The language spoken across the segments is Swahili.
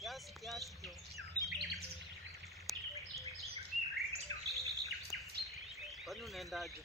Kiasi kiasi ndio. Kwani unaendaje?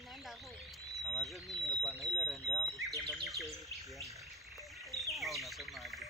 Unaenda huu. Ah, Awazee mimi nimekuwa na ile rende yangu, sikuendanisha hivi tukienda. Ma unasema aje?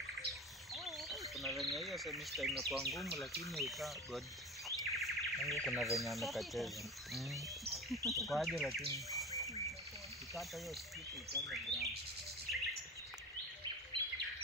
Oh. Kuna venye hiyo semesta imekuwa ngumu, lakini God, Mungu kuna venye amekacheza. Mm. Uko aje lakini? Ukikata hiyo siku ground.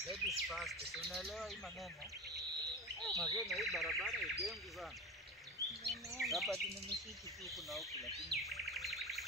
Ladies first, si unaelewa hii maneno? Eh, hii barabara ijengu sana. Hapa ni misitu tu huku na huku lakini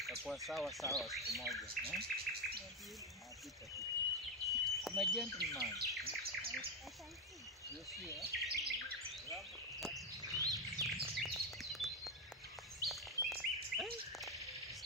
itakuwa sawa sawa siku moja. Eh? I'm a gentleman. You see. Eh,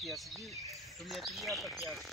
Sikia sijui tulia tulia hapa kiasi.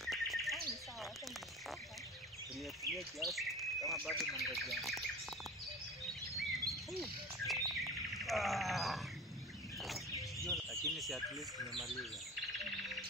Tulia tulia kiasi kama bado nangoja. Ah. Lakini si at least tumemaliza.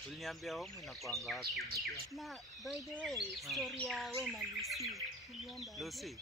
Uliniambia home inakuanga wapi unajua? Na by the way, story ya wewe na Lucy ulienda? Lucy. Eh.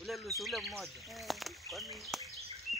Ule Lucy ule mmoja. Eh, Kwani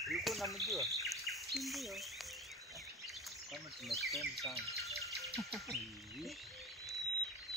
ulikuwa unamjua? ndio? Kama tumespend sana.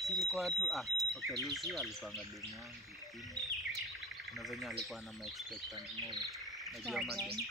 Si ilikuwa tu ah, okay, Lucy alikuanga demu yangu lakini kuna venye alikuwa na maexpectant mom. Najua mademu?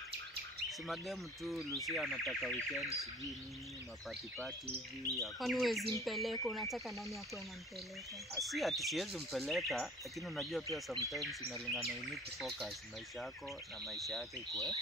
Si mademu tu Lucy anataka weekend sijui nini mapati pati hivi. Kwani huwezi mpeleka? Unataka nani akuwe anampeleka? Ah, Si ati siwezi mpeleka, lakini unajua pia sometimes inalingana, you need to focus maisha yako na maisha yake ikuwe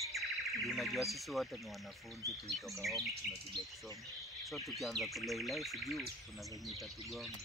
juu. Unajua sisi wote ni wanafunzi, tulitoka home tumekuja kusoma, so tukianza kulei life juu, kuna venye itatugonga.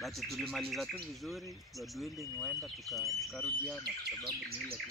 But tulimaliza tu vizuri, God willing, huenda tuka- tukarudiana, kwa sababu ni ile tu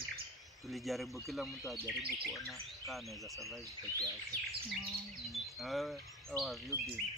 tulijaribu, kila mtu ajaribu kuona kaa anaweza survive peke yake. Mm. Na wewe, how have you been?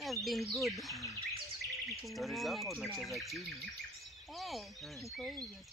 I have been good. Mm. Stori zako unacheza chini Eh, Mm. niko hivyo.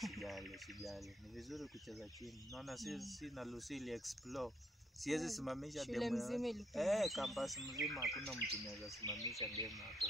Sijali, sijali. Ni vizuri kucheza chini. Naona si, Mm. si na Lucille explore. Siwezi Mm. simamisha demu demo. mzima ilikuwa Eh, kampasi mzima hakuna mtu naweza simamisha demo hapo.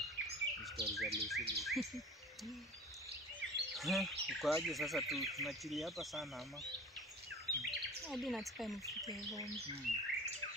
Ni stori za Lucy Lucy. Uko aje sasa tu tunachili hapa sana ama? Hadi nataka nifike home. Mm.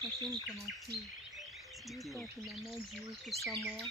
Lakini kuna kiu. Sijui kuna maji huku somewhere.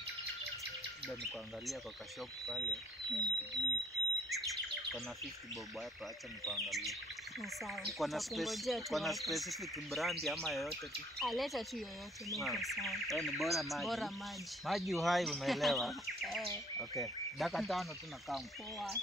Labda nikuangalia kwa kashop pale. Mm. Kuna 50 bob hapa, acha nikuangalie. Ni sawa. Uko na uko na specific brand ama yoyote tu? Aleta tu yoyote, mimi niko sawa. Eh, ni bora maji. Bora maji. Maji uhai, unaelewa? Eh, Okay, dakika tano tu na poa.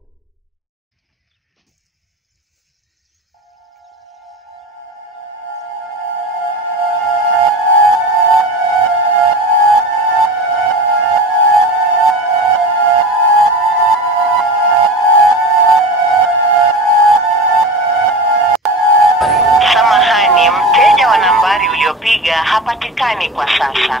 hapatikani kwa sasa.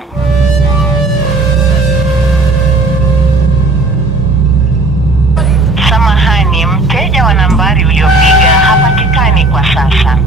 Samahani, mteja wa nambari uliopiga hapatikani kwa sasa.